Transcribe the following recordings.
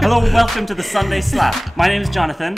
Hello, welcome to the Sunday Slap. My name is Jonathan.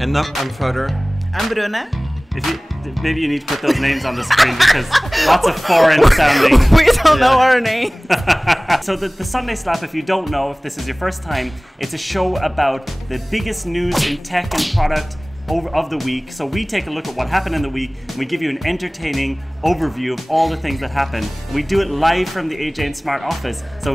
And I'm, I'm Fodor. I'm Bruna. If you maybe you need to put those names on the screen because lots of foreign sounding. We don't know our name. So the, the Sunday Slap, if you don't know, if this is your first time, it's a show about the biggest news in tech and product over of the week. So we take a look at what happened in the week and we give you an entertaining overview of all the things that happened. We do it live from the AJ and Smart office, so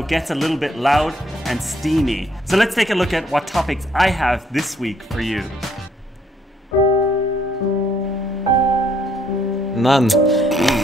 it gets a little bit loud and steamy. So let's take a look at what topics I have this week for you. None.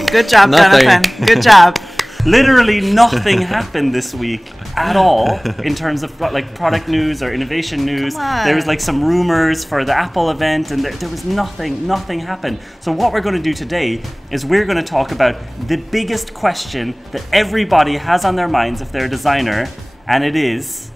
Good job, Nothing. Jonathan. Good job. Literally nothing happened this week at all in terms of like product news or innovation news. There was like some rumors for the Apple event, and there, there was nothing. Nothing happened. So what we're going to do today is we're going to talk about the biggest question that everybody has on their minds if they're a designer, and it is,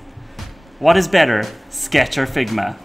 what is better, Sketch or Figma?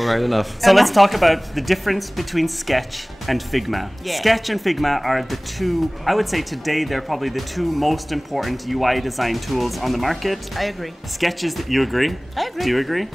All right, enough. So let's talk about the difference between Sketch and Figma. Yeah. Sketch and Figma are the two, I would say today they're probably the two most important UI design tools on the market. I agree. Sketch is, you agree? I agree. Do you agree?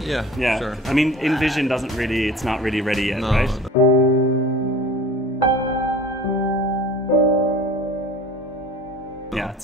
Yeah, Yeah. sure. I mean, InVision doesn't really, it's not really ready yet, No, right? Yeah,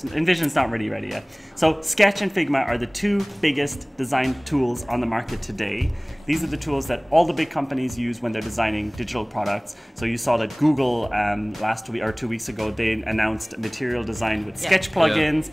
it's, InVision's not really ready yet. So Sketch and Figma are the two biggest design tools on the market today. These are the tools that all the big companies use when they're designing digital products. So you saw that Google um, last week or two weeks ago they announced material design with Yeah. Sketch plugins.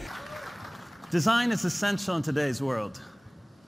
Design is essential in today's world.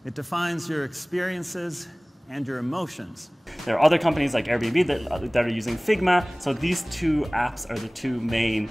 It defines your experiences and your emotions. There are other companies like Airbnb that, that are using Figma. So these two apps are the two main.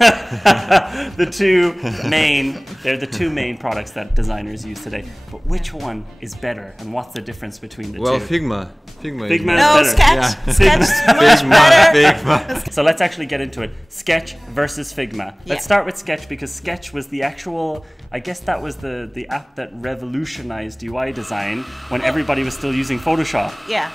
the two main they're the two main products that designers use today but which one is better and what's the difference between the Well, two Figma. Figma. Figma is No, better. sketch. Yeah. Sketch much Figma. better. Figma. so let's actually get into it sketch versus figma Yeah. let's start with sketch because sketch was the actual i guess that was the the app that revolutionized ui design when everybody was still using photoshop Yeah,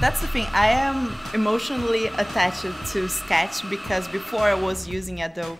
that's the thing. I am emotionally attached to Sketch because before I was using Adobe,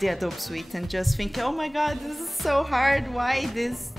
the Adobe Suite, and just think, oh my god, this is so hard. Why this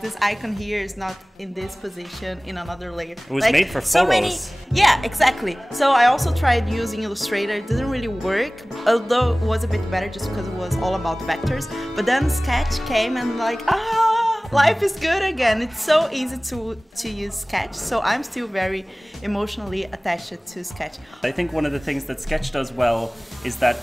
this icon here is not in this position in another layer? It was made for so many. photos. Yeah, exactly. So I also tried using Illustrator. It didn't really work, although it was a bit better just because it was all about vectors. But then Sketch came and like, ah, life is good again. It's so easy to to use Sketch. So I'm still very emotionally attached to Sketch. I think one of the things that Sketch does well is that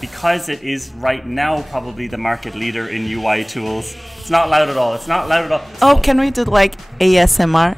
because it is right now probably the market leader in UI tools, it's not loud at all. It's not loud at all. Oh, can we do like ASMR?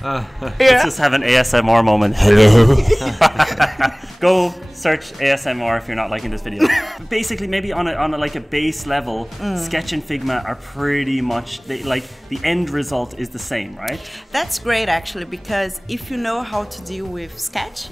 Let's just have an ASMR moment. Hello. Go search ASMR if you're not liking this video. Basically, maybe on a, on a, like a base level, mm. Sketch and Figma are pretty much they, like the end result is the same, right? That's great actually because if you know how to deal with Sketch,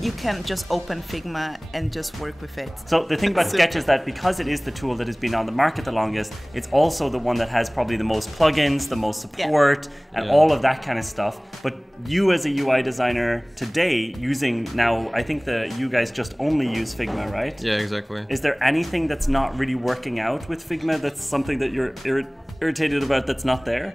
you can just open Figma and just work with it. So the thing about Super. Sketch is that because it is the tool that has been on the market the longest, it's also the one that has probably the most plugins, the most Yeah. support, and Yeah. all of that kind of stuff. But you as a UI designer today, using now, I think that you guys just only use Figma, right? Yeah, exactly. Is there anything that's not really working out with Figma? That's something that you're irri- irritated about that's not there?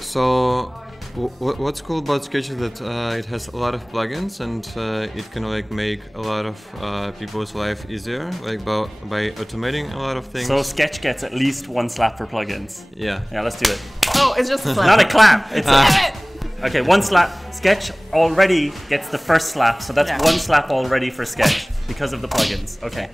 So, w- w- what's cool about Sketch is that uh, it has a lot of plugins and uh, it can like make a lot of uh, people's life easier, like by, by automating a lot of things. So Sketch gets at least one slap for plugins. yeah. Yeah, let's do it. Oh, it's just a slap. Not a clap. It's a, okay. One slap. Sketch already gets the first slap, so that's Yeah. one slap already for Sketch because of the plugins. Okay,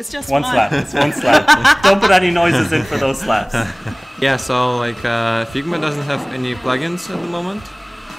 It's just one slap. It's one slap. Don't put any noises in for those slaps. Yeah, so like uh, Figma doesn't have any plugins at the moment,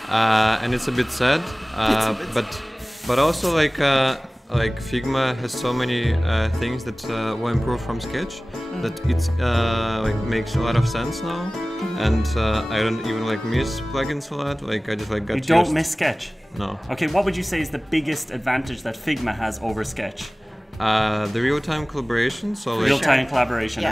uh, and it's a bit sad. Uh, bit but but also like uh, like Figma has so many uh, things that uh, will improve from Sketch that it uh, like makes a lot of sense now, and uh, I don't even like miss plugins a lot. Like I just like got You don't used- miss Sketch. no. Okay, what would you say is the biggest advantage that Figma has over Sketch? Uh, the real-time collaboration. So like Real-time collaboration. Yeah,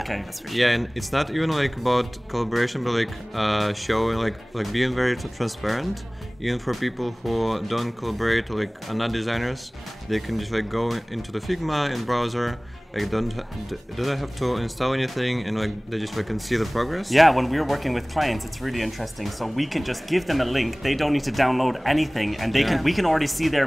okay. that's for sure. Yeah, and it's not even like about collaboration, but like uh, showing like like being very t- transparent. Even for people who don't collaborate, like are not designers, they can just like go into the Figma in browser, like don't ha- d- don't have to install anything and like they just like can see the progress. Yeah, when we're working with clients, it's really interesting. So we can just give them a link. They don't need to download anything, and they Yeah. can we can already see their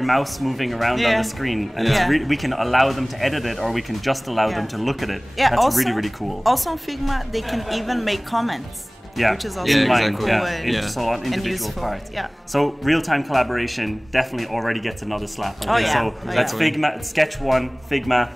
mouse moving around on the screen, and Yeah. it's re- we can allow them to edit it, or we can just allow them to look at it. Yeah, That's also, really really cool. Also on Figma, they can even make comments. yeah, which is also Yeah, inline, exactly. yeah, and- Yeah. so on individual useful, parts. yeah. So real time collaboration definitely already gets another slap. I Oh, yeah. So Oh, that's yeah. Figma, Sketch One, Figma.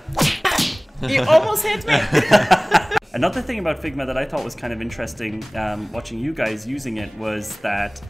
You almost hit me. Another thing about Figma that I thought was kind of interesting, um, watching you guys using it, was that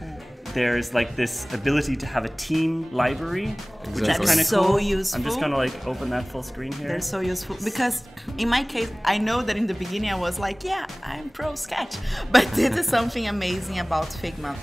there's like this ability to have a team library, which is kind of so cool. I'm just gonna like open that full screen here. They're so useful because in my case, I know that in the beginning I was like, yeah, I'm pro sketch. But this is something amazing about Figma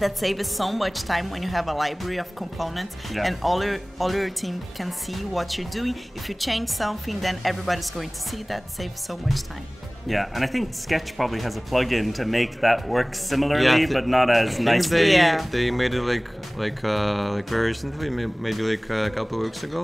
that saves so much time when you have a library of components Yeah. and all your all your team can see what you're doing. If you change something, then everybody's going to see that saves so much time. yeah, and I think Sketch probably has a plugin to make that work similarly, Yeah, I but not as I think nicely. they Yeah. they made it like like uh, like very recently, maybe like a couple of weeks ago.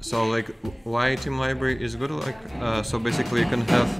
So like why Team Library is good? Like uh, so basically you can have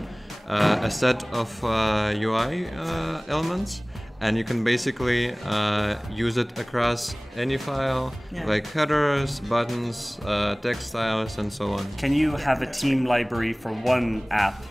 uh, a set of uh, UI uh, elements, and you can basically uh, use it across any file, Yeah. like headers, buttons, uh, text styles, and so on. Can you have a team library for one app?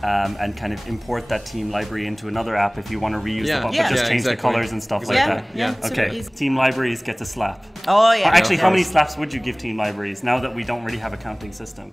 Um, and kind of import that team library into another app if you want to reuse Yeah. the but Yeah. just Yeah, change the colors and stuff Exactly. like Yeah, that. yeah, Yeah. super Okay, easy. team libraries gets a slap. Oh yeah. Actually, yeah. how many slaps would you give team libraries now that we don't really have a counting system?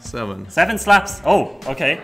Seven. Seven slaps. Oh, okay.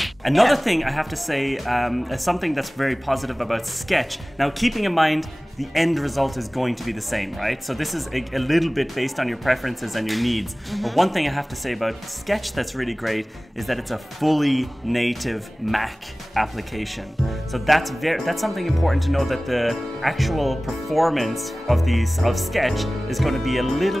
Another Yeah. thing I have to say, um, is something that's very positive about Sketch. Now, keeping in mind the end result is going to be the same, right? So this is a, a little bit based on your preferences and your needs. But one thing I have to say about Sketch that's really great is that it's a fully native Mac application. So that's very that's something important to know that the actual performance of these of Sketch is going to be a little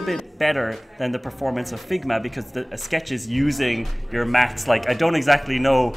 bit better than the performance of Figma because the a Sketch is using your Macs. Like I don't exactly know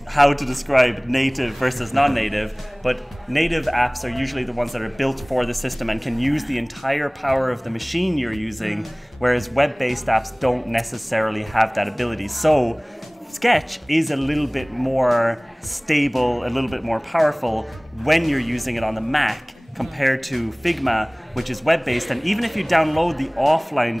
how to describe native versus non-native, but native apps are usually the ones that are built for the system and can use the entire power of the machine you're using, whereas web-based apps don't necessarily have that ability. So Sketch is a little bit more stable, a little bit more powerful when you're using it on the Mac compared to Figma, which is web-based. And even if you download the offline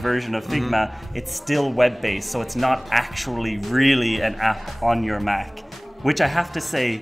version of Figma, mm-hmm. it's still web-based, so it's not actually really an app on your Mac. Which I have to say,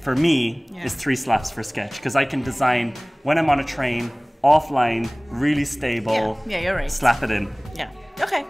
for me, Yeah. is three slaps for Sketch because I can design when I'm on a train, offline, really stable. Yeah, yeah, you're right. Slap it in. Yeah. Okay.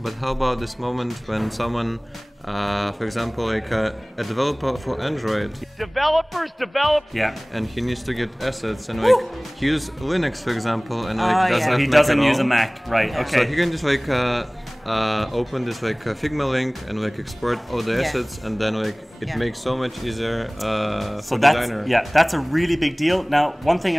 But how about this moment when someone, uh, for example, like a, a developer for Android, Developers develop. Yeah. and he needs to get assets and like he use Linux, for example, and like Oh, doesn't yeah. have He Mac doesn't at use all. a Mac, right? Okay. So he can just like uh, uh, open this like uh, Figma link and like export all the Yeah. assets, and then like it Yeah. makes so much easier uh, So for that's designer. yeah, that's a really big deal. Now, one thing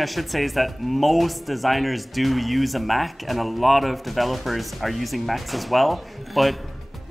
I should say is that most designers do use a Mac, and a lot of developers are using Macs as well. But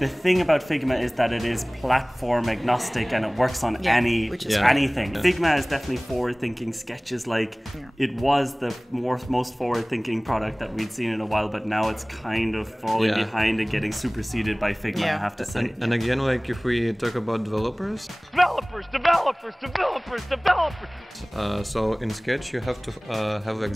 the thing about Figma is that it is platform agnostic and it works on Yeah, any which is Yeah. anything. Yeah. Figma is definitely forward-thinking. Sketch is like Yeah. it was the more most forward-thinking product that we'd seen in a while, but now it's kind of falling Yeah. behind and getting superseded by Figma. I have to say. And, and again, like if we talk about developers, Developers, developers, developers, developers. uh, so in Sketch you have to uh, have like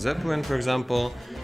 Zeplin, for example,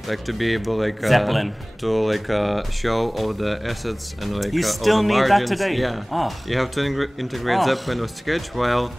like to be able like uh, Zeplin. to like uh, show all the assets and like You uh, all still need that today? Yeah, Ah. you have to integrate Ah. Zeplin with Sketch, while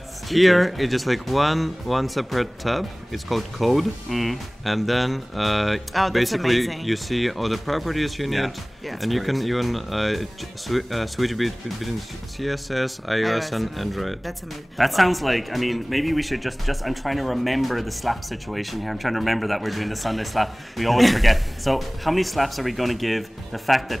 here it's just like one one separate tab. It's called Code, Mm. and then uh, that's basically amazing. you see all the properties you need, Yeah. and you can even uh, ch- swi- uh, switch between CSS, iOS, and Android. That's amazing. That sounds like I mean maybe we should just just I'm trying to remember the slap situation here. I'm trying to remember that we're doing the Sunday slap. We always forget. So how many slaps are we going to give the fact that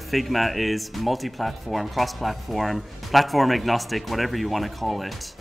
Figma is multi-platform, cross-platform, platform agnostic, whatever you want to call it?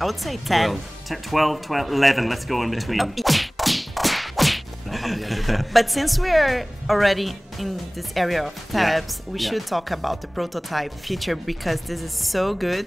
I would say 10. Well, T- 12, 12, 11. Let's go in between. Oh, but since we're already in this area of Yeah, tabs, we yeah. should talk about the prototype feature because this is so good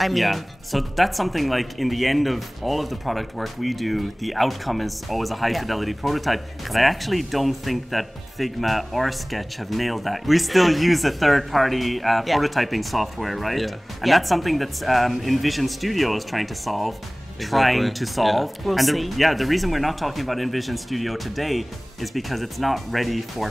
I mean, yeah. So that's something like in the end of all of the product work we do, the outcome is always a high Yeah. fidelity prototype. But I actually don't think that Figma or Sketch have nailed that. We still use a third party uh, Yeah. prototyping software, right? Yeah. And Yeah. that's something that's um, InVision Studio is trying to solve. Trying to solve. We'll and the, see. yeah, the reason we're not talking about InVision Studio today is because it's not ready for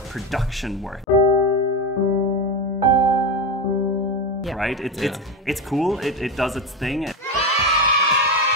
production work. Yeah. right? It's Yeah. it's it's cool. It, it does its thing,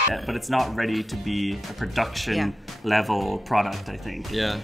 Yeah, but it's not ready to be a production Yeah. level product. I think. Yeah.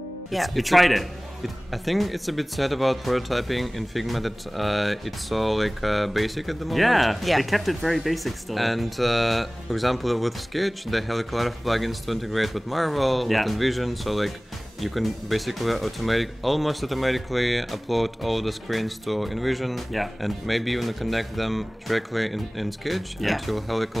yeah. You tried it. It, I think it's a bit sad about prototyping in Figma that uh, it's so like uh, basic at the moment. Yeah, Yeah. They kept it very basic still. And uh, for example, with Sketch, they have like, a lot of plugins to integrate with Marvel, Yeah. with InVision. So like you can basically automatic, almost automatically upload all the screens to InVision. Yeah. And maybe even connect them directly in, in Sketch. Yeah. And you'll have a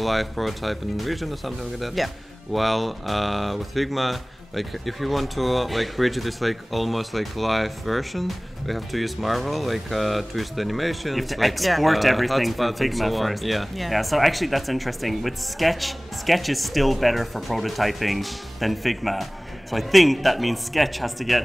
live prototype in InVision or something like that. Yeah. While uh, with Figma, like if you want to like reach this like almost like live version, we have to use Marvel, like uh, to use the animations. you have to like, export uh, everything from Figma so first. Yeah. Yeah. Yeah, so actually that's interesting. With Sketch, Sketch is still better for prototyping than Figma. So I think that means Sketch has to get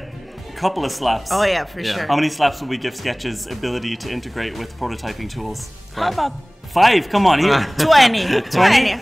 a couple of slaps. Oh yeah, for Yeah. sure. How many slaps will we give Sketch's ability to integrate with prototyping tools? How about Five. Come on, here. 20? 20.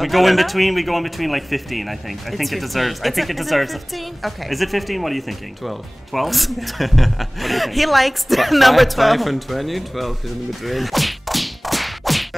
We go in between. We go in between like 15. I think. I It's think it 15. deserves. I It's think a- it is deserves. 15? Okay. Is it 15? What are you thinking? 12. 12? what do you think? He likes the number 12. 5 and 20, 12 is in between.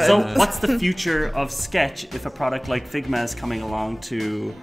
So, what's the future of Sketch if a product like Figma is coming along to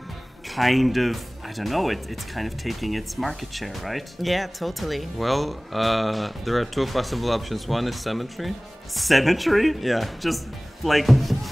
kind of, I don't know, it, it's kind of taking its market share, right? Yeah, totally. Well, uh, there are two possible options. One is cemetery. Cemetery? Yeah. Just like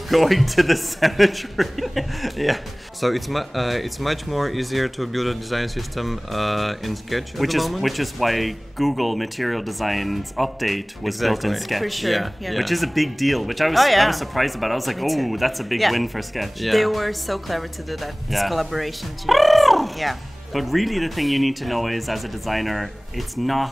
going to the cemetery. Yeah. So it's mu- uh, it's much more easier to build a design system uh, in Sketch at which the is moment. which is why Google Material Design's update was built in Exactly. Sketch. For sure. Yeah, Yeah. yeah. Which is a big deal, which I was Oh, I was surprised about. I was like, oh, that's a big Yeah. win for Sketch. Yeah. They were so clever to do that. This Yeah. collaboration. Genius. yeah. But really, the thing you need to know is, as a designer, it's not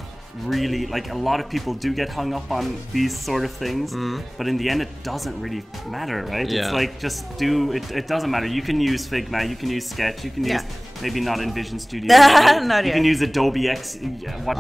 really like a lot of people do get hung up on these sort of things, but in the end, it doesn't really matter, right? Yeah. It's like just do it. It doesn't matter. You can use Figma, you can use Sketch, you can use maybe not InVision Studio. maybe Not you yet. can use Adobe X. yeah, What?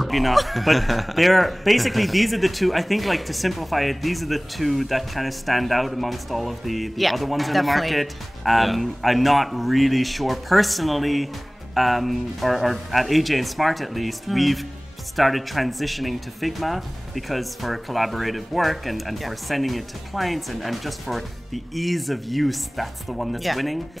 Maybe not. But they're basically these are the two. I think like to simplify it, these are the two that kind of stand out amongst all of the, the Yeah, other ones in definitely. the market. Um, I'm not really sure personally, um, or, or at AJ and Smart at least, Hmm. we've started transitioning to Figma because for collaborative work and, and Yeah. for sending it to clients and, and just for the ease of use, that's the one that's Yeah. winning. It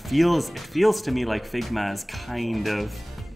feels it feels to me like Figma is kind of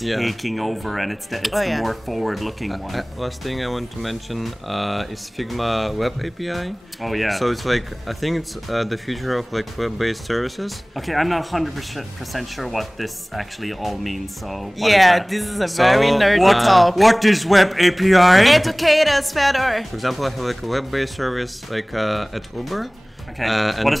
Yeah. taking over and it's the, it's Oh, the yeah. more forward looking one. Uh, last thing I want to mention uh, is Figma Web API. oh yeah. So it's like I think it's uh, the future of like web-based services. okay, I'm not 100% sure what this actually all means. So what is yeah, that? this is a So, very nerdy what- talk. What is Web API? Educate us, Fedor. For example, I have like a web-based service like uh, at Uber. Okay. Uh, what does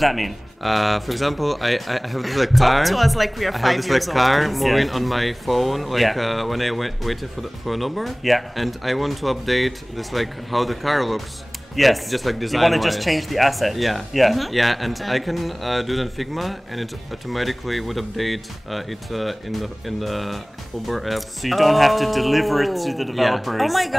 that mean? Uh, for example, I, I have this like car. Talk to us like we are I have this years like old. car please. moving Yeah. on my phone, like Yeah. uh, when I went waited for the, for an Uber. Yeah. And I want to update this like how the car looks. Yes. Like, just like design. You want to just change the asset. Yeah. Yeah. Mm-hmm. Yeah, and I can uh, do it in Figma, and it automatically would update uh, it uh, in the in the Uber app. So you don't have to deliver it to the Oh. developers. Oh my and they-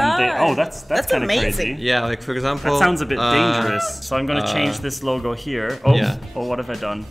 God. oh, that's that's, That's kind of amazing. crazy. Yeah, like for example. That sounds a bit uh, dangerous. So I'm going to change this logo here. Oh, yeah. oh, what have I done?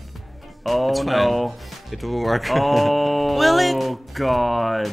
Oh It's fine. no. It will work. Oh Will it? God.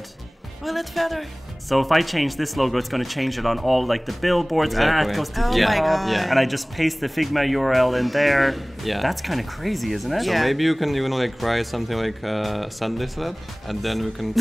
Will it, Fedor? So if I change this logo, it's going to change it on all like the billboards. Ah, it goes to Oh Yeah. my god. Yeah. And I just paste the Figma URL in there. Yeah. That's kind of crazy, isn't it? So Yeah. maybe you can even like write something like uh, Sunday Slab, and then we can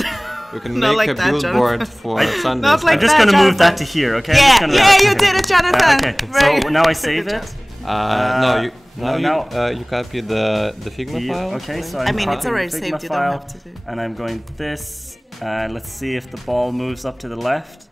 we can make like a that, billboard Jonathan. for Sunday. Not Slab. like I'm just going to move that to here, okay? Yeah, yeah, you okay. did it, Yeah, Jonathan. okay. Very- So now I save it. job. Uh, no, you no, now you uh, you copy the the Figma The- file. okay, so I'm I mean, it's already the saved, you don't file, have to do- And I'm going this. Uh, let's see if the ball moves up to the left.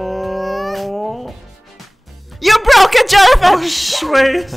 Oh. You broke it, Jonathan. Shh, wait.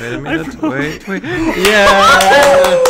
Wait a minute. Wait, wait. Yeah.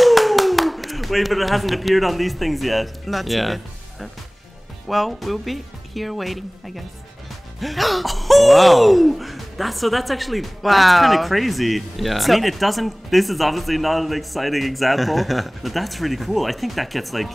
Wait, but it hasn't appeared on these things yet. Not too Yeah. good. Uh, Well, we'll be here waiting, I guess. Oh! That's so. That's actually that's Wow. kind of crazy. Yeah. I mean, it doesn't. This is obviously not an exciting example, but that's really cool. I think that gets like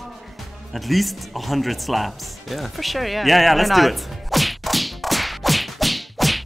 at least hundred slaps. Yeah. For sure, yeah. Yeah, yeah. Why Let's do it.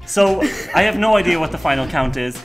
So I have no idea what the final count is,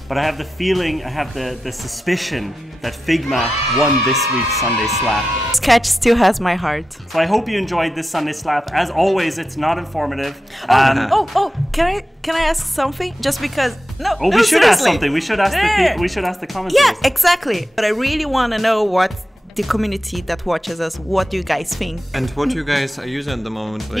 but I have the feeling, I have the the suspicion that Figma won this week's Sunday Slap. Sketch still has my heart. So I hope you enjoyed this Sunday Slap. As always, it's not informative. Um, Oh, oh, can I can I ask something? Just because no. Oh, no, we should ask something. We should ask the Yeah. people. We should ask the commentators. Yeah, exactly. But I really want to know what the community that watches us, what do you guys think? And what you guys are using at the moment? Like,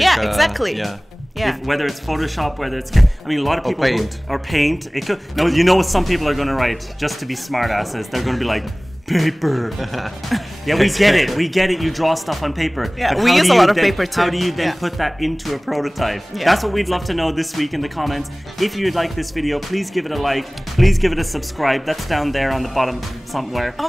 yeah, uh, exactly. Yeah. Yeah. If- whether it's Photoshop, whether it's I mean, a lot of Or people who- Paint. or paint. It could, no, you know what some people are going to write just to be smartasses. They're going to be like paper. yeah, we get it. We get it. You draw stuff on paper. Yeah, we use a lot of then- paper too. How do you then Yeah. put that into a prototype? Yeah. That's what we'd love to know this week in the comments. If you'd like this video, please give it a like. Please give it a subscribe. That's down there on the bottom somewhere. Oh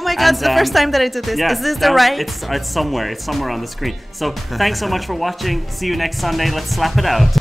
my god, it's the And, first um, time that I did this. yeah, Is this the right? It's it's somewhere. It's somewhere on the screen. So thanks so much for watching. See you next Sunday. Let's slap it out.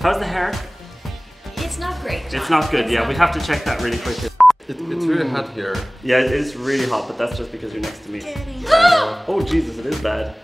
How's the hair? It's not good, yeah. We have to check that really quickly. It, it's really hot here. Yeah, it is really hot, but that's just because you're next to me. Uh, oh Jesus, it is bad.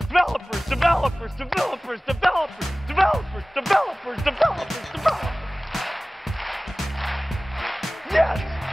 developers, developers, developers, developers, developers, developers, developers, developers. Yes!